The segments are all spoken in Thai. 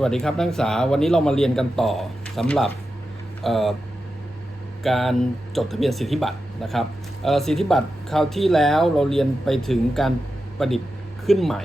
สวัสดีครับนักศึกษาวันนี้เรามาเรียนกันต่อสำหรับการจดทะเบียนสิทธิบัตรนะครับสิทธิบัตรคราวที่แล้วเราเรียนไปถึงการประดิษฐ์ขึ้นใหม่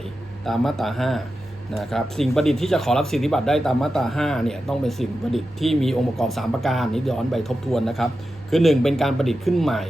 ตามมาตรา5นะครับสิ่งประดิษฐ์ที่จะขอรับสิทธิบัตรได้ตามมาตรา5เนี่ยต้องเป็นสิ่งประดิษฐ์ที่มีองค์ประกอบ 3 ประการนี้ย้อนไปทบทวนนะครับคือ 1 เป็นการประดิษฐ์ขึ้นใหม่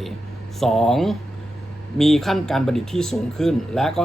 2 มีขั้นการประดิษฐ์ที่สูงขึ้น และก็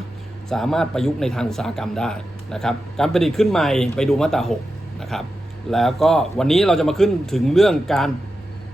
3 สามารถประยุกต์ในทางอุตสาหกรรมได้ นะครับการประดิษฐ์ขึ้นใหม่ไปดูมาตรา6นะครับแล้วก็วันนี้เราจะมาขึ้นถึงเรื่องการ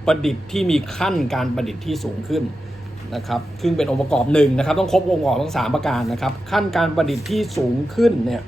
ประดิษฐ์ที่มีขั้นการประดิษฐ์ที่สูงขึ้นนะครับซึ่งเป็นองค์ประกอบหนึ่งนะครับต้องครบองค์ประกอบทั้งสามประการนะครับขั้นการประดิษฐ์ที่สูงขึ้นเนี่ย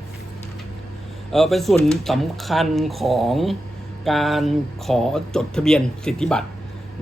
เออเป็นส่วนสำคัญของการขอจดทะเบียนสิทธิบัตร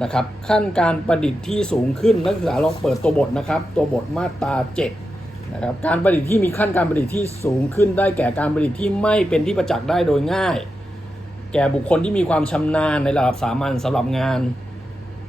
นะครับขั้นการประดิษฐ์ที่สูงขึ้นนักศึกษาลองเปิดตัวบทนะครับตัวบทมาตรา 7 นะครับการประดิษฐ์ที่มีขั้นการประดิษฐ์ที่สูงขึ้นได้แก่การประดิษฐ์ที่ไม่เป็นที่ประจักษ์ได้โดยง่าย แก่บุคคลที่มีความชำนาญในระดับสามัญสำหรับงาน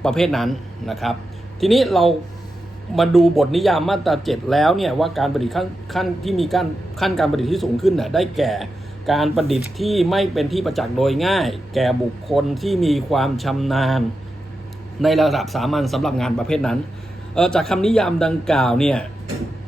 ประเภทนั้นนะครับ ทีนี้เรามาดูบทนิยามมาตรา 7 แล้วเนี่ยว่าการประดิษฐ์ขั้นขั้นที่มีการขั้นการประดิษฐ์ที่สูงขึ้นน่ะได้แก่การประดิษฐ์ที่ไม่เป็นที่ประจักษ์โดยง่าย แก่บุคคลที่มีความชำนาญ ในระดับสามัญสำหรับงานประเภทนั้นจากคำนิยามดังกล่าวเนี่ย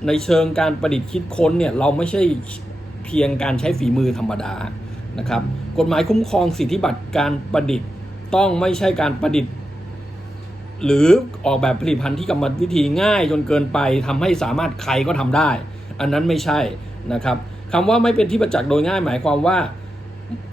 ในเชิงการประดิษฐ์คิดค้นเนี่ยเราไม่ใช่เพียงการใช้ฝีมือธรรมดานะครับกฎหมายคุ้มครองสิทธิบัตรการประดิษฐ์ต้องไม่ใช่การประดิษฐ์ หรือออกแบบผลิตภัณฑ์ที่กรรมวิธีง่ายจนเกินไปทำให้สามารถใครก็ทำได้ อันนั้นไม่ใช่นะครับคำว่าไม่เป็นที่ประจักษ์โดยง่ายหมายความว่า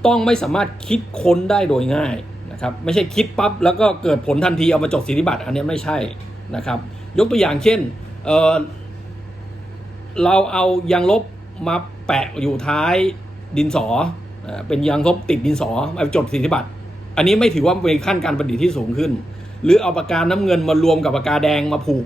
ต้องไม่สามารถคิดค้นได้โดยง่ายนะครับไม่ใช่คิดปั๊บแล้วก็เกิดผลทันทีเอามาจดสิทธิบัตรอันนี้ไม่ใช่นะครับ ยกตัวอย่างเช่น เราเอายางลบมาแปะอยู่ท้ายดินสอเป็นยางลบติดดินสอมาจดสิทธิบัตรอันนี้ไม่ถือว่าเป็นขั้นการประดิษฐ์ที่สูงขึ้น หรือเอาปากกาน้ำเงินมารวมกับปากกาแดงมาผูก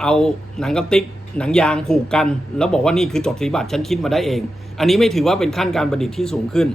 เอาหนังกระติกหนังยางผูกกัน แล้วบอกว่านี่คือจดสิทธิบัตรฉันคิดมาได้เอง อันนี้ไม่ถือว่าเป็นขั้นการประดิษฐ์ที่สูงขึ้น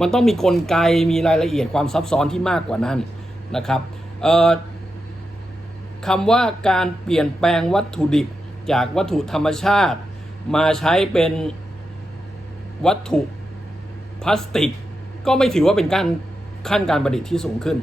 มันต้องมีกลไกมีรายละเอียดความซับซ้อนที่มากกว่านั้นนะครับคำว่าการเปลี่ยนแปลงวัตถุดิบจากวัตถุธรรมชาติ มาใช้เป็นวัตถุพลาสติก ก็ไม่ถือว่าเป็นการขั้นการประดิษฐ์ที่สูงขึ้น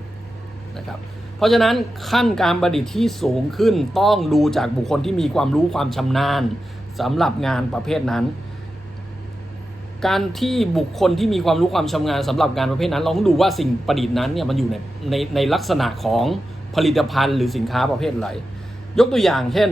นะครับเพราะฉะนั้นขั้นการประดิษฐ์ที่สูงขึ้นต้องดูจากบุคคลที่มีความรู้ความชำนาญสำหรับงานประเภทนั้น การที่บุคคลที่มีความรู้ความชำนาญสำหรับงานประเภทนั้นเราต้องดูว่าสิ่งประดิษฐ์นั้นเนี่ยมันอยู่ในในในลักษณะของผลิตภัณฑ์หรือสินค้าประเภทอะไรยกตัวอย่างเช่น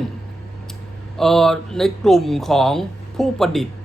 เอ่อในกลุ่มของผู้ประดิษฐ์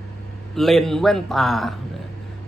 เลนแว่นตา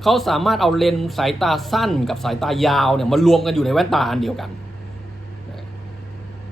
เขาสามารถเอาเลนสายตาสั้นกับสายตายาวเนี่ยมารวมกันอยู่ในแว่นตาอันเดียวกัน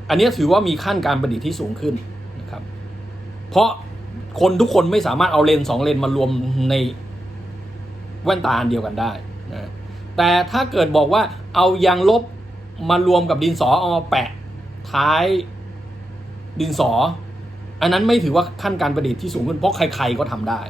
อันนี้ถือว่ามีขั้นการประดิษฐ์ที่สูงขึ้นนะครับ เพราะคนทุกคนไม่สามารถเอาเลนสองเลนมารวมในแว่นตาอันเดียวกันได้นะแต่ถ้าเกิดบอกว่าเอายางลบมารวมกับดินสอเอามาแปะท้ายดินสอ อันนั้นไม่ถือว่าขั้นการประดิษฐ์ที่สูงขึ้นเพราะใครๆก็ทำได้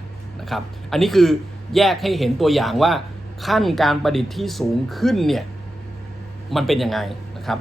นะครับ อันนี้คือแยกให้เห็นตัวอย่างว่าขั้นการประดิษฐ์ที่สูงขึ้นเนี่ยมันเป็นยังไงนะครับ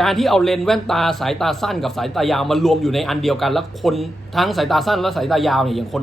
การที่เอาเลนส์แว่นตาสายตาสั้นกับสายตายาวมารวมอยู่ในอันเดียวกัน แล้วคนทั้งสายตาสั้นและสายตายาวเนี่ยอย่างคน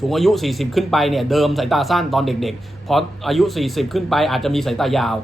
สูงอายุ 40 ขึ้นไปเนี่ยเดิมสายตาสั้นตอนเด็กๆพออายุ 40 ขึ้นไปอาจจะมีสายตายาว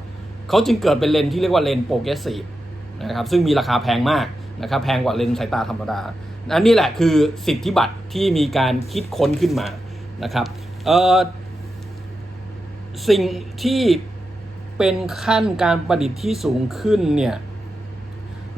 เขาจึงเกิดเป็นเลนส์ที่เรียกว่าเลนส์โปรเกรสซีฟนะครับซึ่งมีราคาแพงมาก นะครับแพงกว่าเลนส์สายตาธรรมดาอันนี้แหละคือสิทธิบัตรที่มีการคิดค้นขึ้นมานะครับสิ่งที่เป็นขั้นการประดิษฐ์ที่สูงขึ้นเนี่ย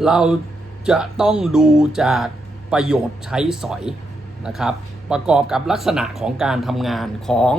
เราจะต้องดูจากประโยชน์ใช้สอยนะครับ ประกอบกับลักษณะของการทำงานของ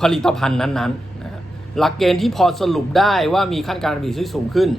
ผลิตภัณฑ์นั้นๆนะหลักเกณฑ์ที่พอสรุปได้ว่ามีขั้นการประดิษฐ์ที่สูงขึ้น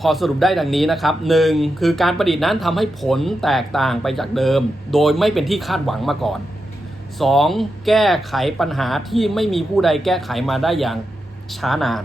พอสรุปได้ดังนี้นะครับหนึ่งคือการประดิษฐ์นั้นทำให้ผลแตกต่างไปจากเดิม โดยไม่เป็นที่คาดหวังมาก่อน 2. แก้ไขปัญหาที่ไม่มีผู้ใดแก้ไขมาได้อย่างช้านาน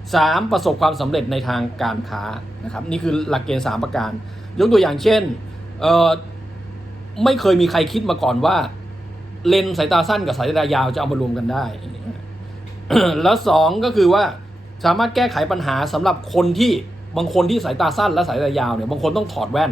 3. ประสบความสำเร็จในทางการค้านะครับนี่คือหลักเกณฑ์ 3 ประการ ยกตัวอย่างเช่นไม่เคยมีใครคิดมาก่อนว่า เลนส์สายตาสั้นกับสายตายาวจะเอามารวมกันได้ แล้วสองก็คือว่าสามารถแก้ไขปัญหาสำหรับคนที่ บางคนที่สายตาสั้นและสายตายาวเนี่ยบางคนต้องถอดแว่น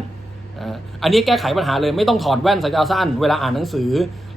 อันนี้แก้ไขปัญหาเลยไม่ต้องถอดแว่นสายตาสั้น เวลาอ่านหนังสือ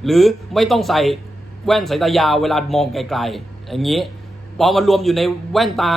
หรือไม่ต้องใส่แว่นสายตายาวเวลามองไกลๆอย่างนี้พอมารวมอยู่ในแว่นตา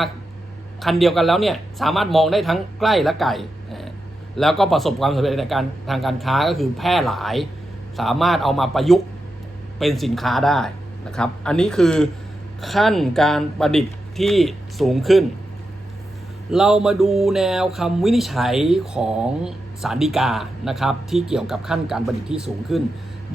คันเดียวกันแล้วเนี่ยสามารถมองได้ทั้งใกล้และไกลแล้วก็ประสบความสำเร็จในการทางการค้าก็คือแพร่หลาย สามารถเอามาประยุกต์เป็นสินค้าได้นะครับ อันนี้คือขั้นการประดิษฐ์ที่สูงขึ้น เรามาดูแนวคำวินิจฉัยของสารดีกานะครับ ที่เกี่ยวกับขั้นการประดิษฐ์ที่สูงขึ้น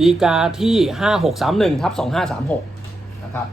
ดีกาที่ 5631ทับ2536 นะครับ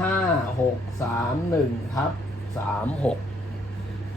5631ทับ36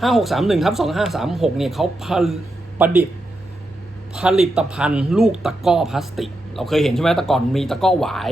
5631ทับ2536 เนี่ยเขาผลประดิษฐ์ผลิตภัณฑ์ลูกตะก้อพลาสติก เราเคยเห็นใช่ไหมต่ก่อนมีตะก้อหวาย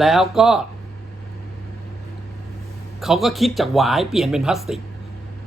แล้วก็ เขาก็คิดจากหวายเปลี่ยนเป็นพลาสติก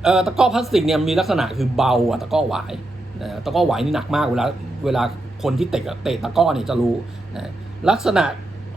เอ่อตะกร้อพลาสติกเนี่ยมีลักษณะคือเบาอะตะกร้อหวายนะตะกร้อหวายนี่หนักมากเวลาเวลาคนที่เตะเตะตะกร้อเนี่ยจะรู้นะลักษณะ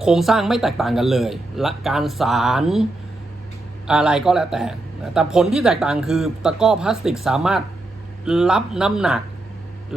โครงสร้างไม่แตกต่างกันเลยละการสารอะไรก็แล้วแต่นะแต่ผลที่แตกต่างคือตะกร้อพลาสติกสามารถรับน้ำหนัก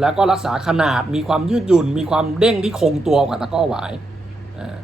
แล้วก็รักษาขนาดมีความยืดหยุ่น มีความเด้งที่คงตัวกว่าตะกร้อหวายอ่า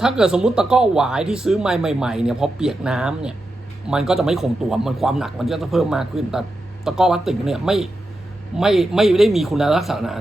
ถ้าเกิดสมมติตะก้อหวายที่ซื้อใหม่ๆเนี่ยพอเปียกน้ำเนี่ย มันก็จะไม่คงตัวมันความหนักมันก็จะเพิ่มมากขึ้น แต่ตะก้อพลาสติกเนี่ยไม่ไม่ไม่ได้มีคุณลักษณะ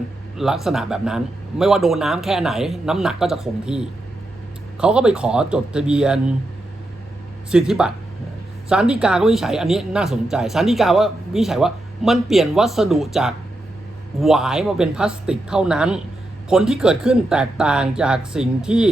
ลักษณะแบบนั้น ไม่ว่าโดนน้ำแค่ไหน น้ำหนักก็จะคงที่เขาก็ไปขอจดทะเบียนสิทธิบัตรสารดีกาก็วิจัยอันนี้น่าสนใจสารดีกาว่าวิจัยว่ามันเปลี่ยนวัสดุจากหวายมาเป็นพลาสติกเท่านั้น ผลที่เกิดขึ้นแตกต่างจากสิ่งที่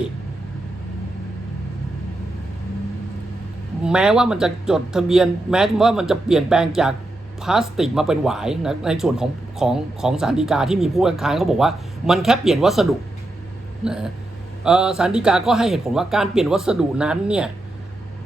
แม้ว่ามันจะจดทะเบียน แม้ว่ามันจะเปลี่ยนแปลงจากพลาสติกมาเป็นหวายนะในส่วนของของของสารดีกาที่มีผู้คัดค้านเขาบอกว่า มันแค่เปลี่ยนวัสดุนะสารดีกาก็ให้เหตุผลว่าการเปลี่ยนวัสดุนั้นเนี่ย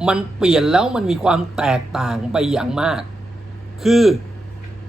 มันเปลี่ยนแล้วมันมีความแตกต่างไปอย่างมาก คือ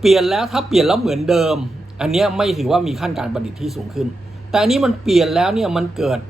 เปลี่ยนแล้วถ้าเปลี่ยนแล้วเหมือนเดิม อันนี้ไม่ถือว่ามีขั้นการประดิษฐ์ที่สูงขึ้น แต่อันนี้มันเปลี่ยนแล้วเนี่ยมันเกิด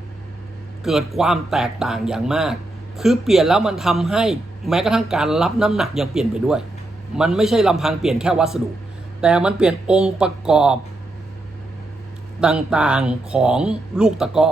เกิดความแตกต่างอย่างมาก คือเปลี่ยนแล้วมันทำให้แม้กระทั่งการรับน้ำหนักยังเปลี่ยนไปด้วย มันไม่ใช่ลำพังเปลี่ยนแค่วัสดุ แต่มันเปลี่ยนองค์ประกอบต่างๆของลูกตะก้อ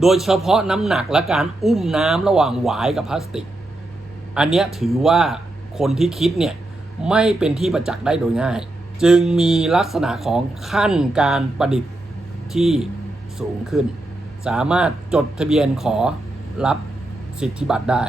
โดยเฉพาะน้ำหนักและการอุ้มน้ำระหว่างหวายกับพลาสติก อันนี้ถือว่าคนที่คิดเนี่ยไม่เป็นที่ประจักษ์ได้โดยง่าย จึงมีลักษณะของขั้นการประดิษฐ์ที่สูงขึ้น สามารถจดทะเบียนขอรับ สิทธิบัตรได้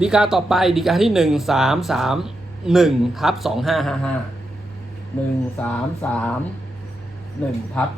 ดีกาต่อไปดีกาที่หนึ่งสามสามหนึ่งทับสองห้าห้าห้าหนึ่งสามสามหนึ่งทับ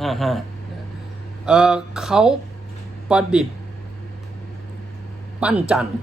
ห้าห้าเออเขาประดิษฐ์ปั้นจันทร์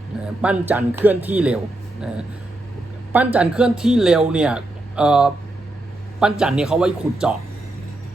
ปั้นจันทร์เคลื่อนที่เร็วปั้นจันทร์เคลื่อนที่เร็วเนี่ยปั้นจันทร์เนี่ยเขาไว้ขุดเจาะ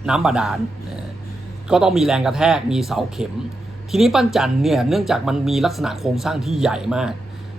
น้ำบาดาลก็ต้องมีแรงกระแทกมีเสาเข็ม ทีนี้ปั้นจันทร์เนี่ยเนื่องจากมันมีลักษณะโครงสร้างที่ใหญ่มาก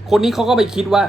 คนนี้เขาก็ไปคิดว่า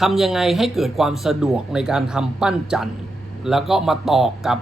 ทำยังไงให้เกิดความสะดวกในการทำปั้นจันทร์แล้วก็มาต่อกับ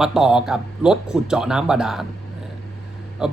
มาต่อกับรถขุดเจาะน้ำบาดาล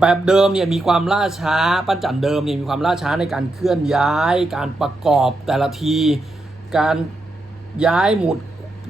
แบบเดิมเนี่ยมีความล่าช้าปั้นจันเดิมเนี่ยมีความล่าช้าในการเคลื่อนย้าย การประกอบแต่ละที การย้ายหมุด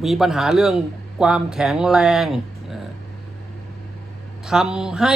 มีปัญหาเรื่องความแข็งแรงทำให้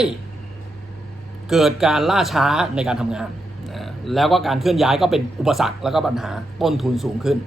เกิดการล่าช้าในการทำงานอ่าแล้วก็การเคลื่อนย้ายก็เป็นอุปสรรคแล้วก็ปัญหาต้นทุนสูงขึ้น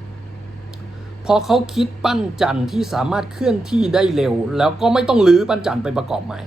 พอเขาคิดปั้นจันที่สามารถเคลื่อนที่ได้เร็ว แล้วก็ไม่ต้องลื้อปั้นจันไปประกอบใหม่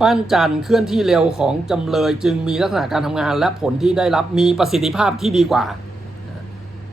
ปั้นจันทร์เคลื่อนที่เร็วของจำเลยจึงมีลักษณะการทำงาน และผลที่ได้รับมีประสิทธิภาพที่ดีกว่า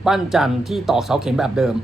ปั้นจันทร์ที่ตอกเสาเข็มแบบเดิม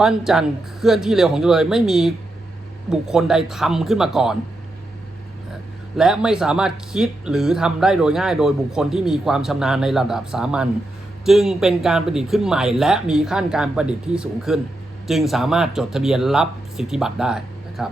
ปั้นจันทร์เคลื่อนที่เร็วของจำเลยไม่มีบุคคลใดทำขึ้นมาก่อน และไม่สามารถคิดหรือทำได้โดยง่ายโดยบุคคลที่มีความชำนาญในระดับสามัญจึงเป็นการประดิษฐ์ขึ้นใหม่ และมีขั้นการประดิษฐ์ที่สูงขึ้น จึงสามารถจดทะเบียนรับสิทธิบัตรได้นะครับ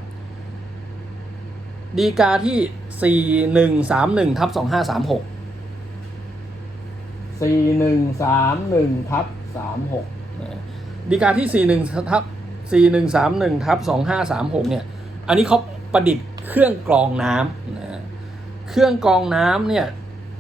ดีกาที่ 4131ทับ2536 4131ทับ36ดีกาที่ 41ทับ4131ทับ2536เนี่ยอันนี้เขาประดิษฐ์เครื่องกรองน้ำนะ เครื่องกรองน้ำเนี่ย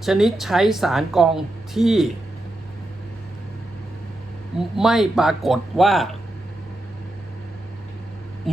ชนิดใช้สารกรองที่ ไม่ปรากฏว่า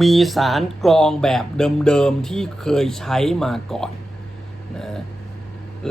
มีสารกรองแบบเดิมๆที่เคยใช้มาก่อนนะ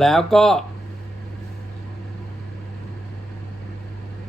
แล้วก็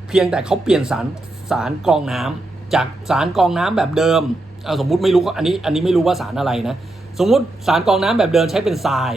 เพียงแต่เขาเปลี่ยนสารสารกรองน้ำจากสารกรองน้ำแบบเดิมเอาสมมุติไม่รู้อันนี้อันนี้ไม่รู้ว่าสารอะไรนะ สมมุติสารกรองน้ำแบบเดิมใช้เป็นทราย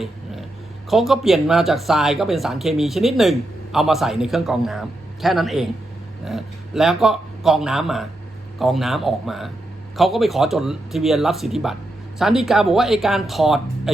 เขาก็เปลี่ยนมาจากทรายก็เป็นสารเคมีชนิดหนึ่ง เอามาใส่ในเครื่องกรองน้ำแค่นั้นเองนะแล้วก็กรองน้ำมากรองน้ำออกมา เขาก็ไปขอจดทะเบียนรับสิทธิบัตรสารดีกาบอกว่าไอการถอดไอ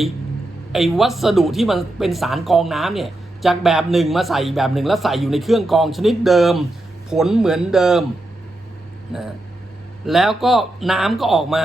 ไอวัสดุที่มันเป็นสารกรองน้ำเนี่ยจากแบบหนึ่งมาใส่อีกแบบหนึ่งแล้วใส่อยู่ในเครื่องกรองชนิดเดิม ผลเหมือนเดิมนะแล้วก็น้ำก็ออกมา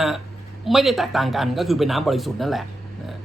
ไม่ได้แตกต่างกันก็คือเป็นน้ำบริสุทธิ์นั่นแหละนะ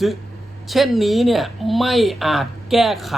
ซึ่ง เช่นนี้เนี่ยไม่อาจแก้ไข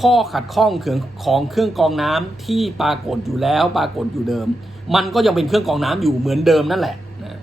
ข้อขัดข้องของของเครื่องกรองน้ำที่ปรากฏอยู่แล้วปรากฏอยู่เดิม มันก็ยังเป็นเครื่องกรองน้ำอยู่เหมือนเดิมนั่นแหละนะ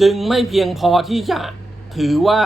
จึงไม่เพียงพอที่จะถือว่า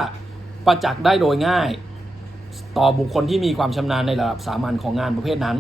ประจักษ์ได้โดยง่าย ต่อบุคคลที่มีความชำนาญในระดับสามัญของงานประเภทนั้น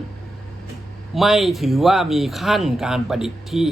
ไม่ถือว่ามีขั้นการประดิษฐ์ที่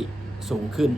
สูงขึ้น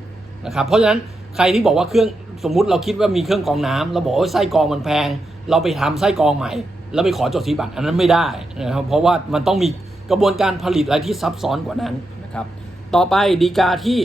นะครับเพราะฉะนั้นใครที่บอกว่าเครื่องสมมุติเราคิดว่ามีเครื่องกรองน้ำเราบอกว่าไส้กรองมันแพง เราไปทำไส้กรองใหม่ แล้วไปขอจดสิทธิบัตรอันนั้นไม่ได้นะครับเพราะว่ามันต้องมีกระบวนการผลิตอะไรที่ซับซ้อนกว่านั้นนะครับต่อไปดีกาที่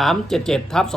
7377ทับ2538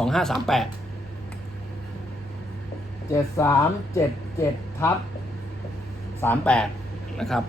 7377ทับ38นะครับ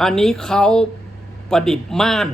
อันนี้เขาประดิษฐ์ม่าน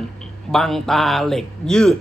บังตาเหล็กยืด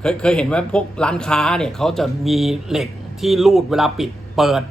เคยเคยเห็นไหมพวกร้านค้าเนี่ยเขาจะมีเหล็กที่รูดเวลาปิดเปิด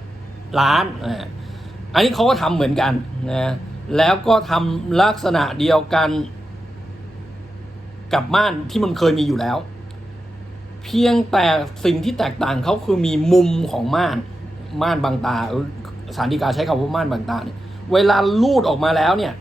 ร้านอันนี้เขาก็ทำเหมือนกันนะแล้วก็ทำลักษณะเดียวกันกับม่านที่มันเคยมีอยู่แล้ว เพียงแต่สิ่งที่แตกต่างเขาคือมีมุมของม่านม่านบางตาสารดีกาใช้คำว่าม่านบางตาเนี่ยเวลาลูดออกมาแล้วเนี่ย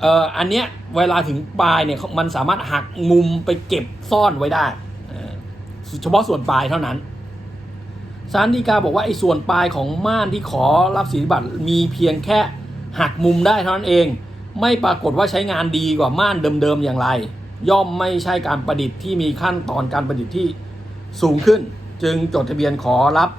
เอ่ออันเนี้ยเวลาถึงปลายเนี่ยมันสามารถหักมุมไปเก็บซ่อนไว้ได้เฉพาะส่วนปลายเท่านั้น สารดีกาบอกว่าไอ้ส่วนปลายของม่านที่ขอรับสิทธิบัตรมีเพียงแค่หักมุมได้เท่านั้นเอง ไม่ปรากฏว่าใช้งานดีกว่าม่านเดิมๆอย่างไร ย่อมไม่ใช่การประดิษฐ์ที่มีขั้นตอนการประดิษฐ์ที่สูงขึ้น จึงจดทะเบียนขอรับ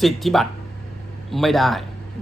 สิทธิบัตรไม่ได้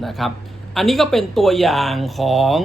นะครับ อันนี้ก็เป็นตัวอย่างของ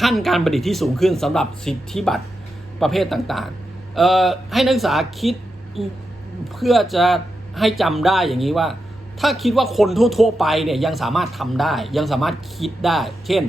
ขั้นการประดิษฐ์ที่สูงขึ้นสำหรับสิทธิบัตรประเภทต่างๆให้นักศึกษาคิด เพื่อจะให้จำได้อย่างนี้ว่า ถ้าคิดว่าคนทั่ว ๆ ไปเนี่ยยังสามารถทำได้ ยังสามารถคิดได้ เช่น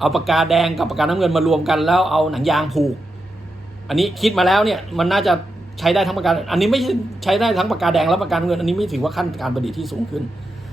เอาปากกาแดงกับปากกาน้ำเงินมารวมกันแล้วเอาหนังยางผูก อันนี้คิดมาแล้วเนี่ยมันน่าจะใช้ได้ทั้งปากกาอันนี้ไม่ใช่ใช้ได้ทั้งปากกาแดงและปากกาน้ำเงิน อันนี้ไม่ถือว่าขั้นการประดิษฐ์ที่สูงขึ้น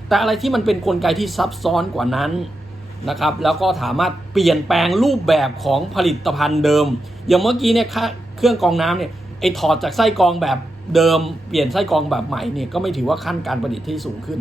แต่อะไรที่มันเป็นกลไกที่ซับซ้อนกว่านั้นนะครับ แล้วก็สามารถเปลี่ยนแปลงรูปแบบของผลิตภัณฑ์เดิม อย่างเมื่อกี้เนี่ยเครื่องกรองน้ำเนี่ยไอถอดจากไส้กรองแบบ เดิมเปลี่ยนไส้กรองแบบใหม่เนี่ยก็ไม่ถือว่าขั้นการประดิษฐ์ที่สูงขึ้น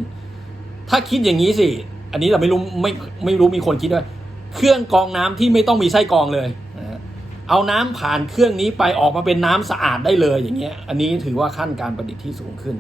ถ้าคิดอย่างนี้สิ อันนี้เราไม่รู้ไม่ไม่รู้มีคนคิดด้วยเครื่องกรองน้ำที่ไม่ต้องมีไส้กรองเลยนะเอาน้ำผ่านเครื่องนี้ไปออกมาเป็นน้ำสะอาดได้เลยอย่างเงี้ย อันนี้ถือว่าขั้นการประดิษฐ์ที่สูงขึ้น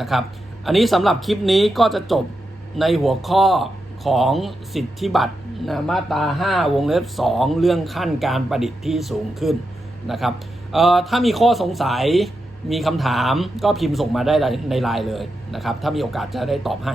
นะครับ อันนี้สำหรับคลิปนี้ก็จะจบในหัวข้อของสิทธิบัตรนะมาตรา5วงเล็บ 2 เรื่องขั้นการประดิษฐ์ที่สูงขึ้นนะครับถ้ามีข้อสงสัย มีคำถามก็พิมพ์ส่งมาได้ในไลน์เลยนะครับ ถ้ามีโอกาสจะได้ตอบให้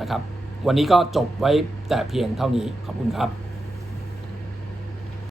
นะครับ วันนี้ก็จบไว้แต่เพียงเท่านี้ขอบคุณครับ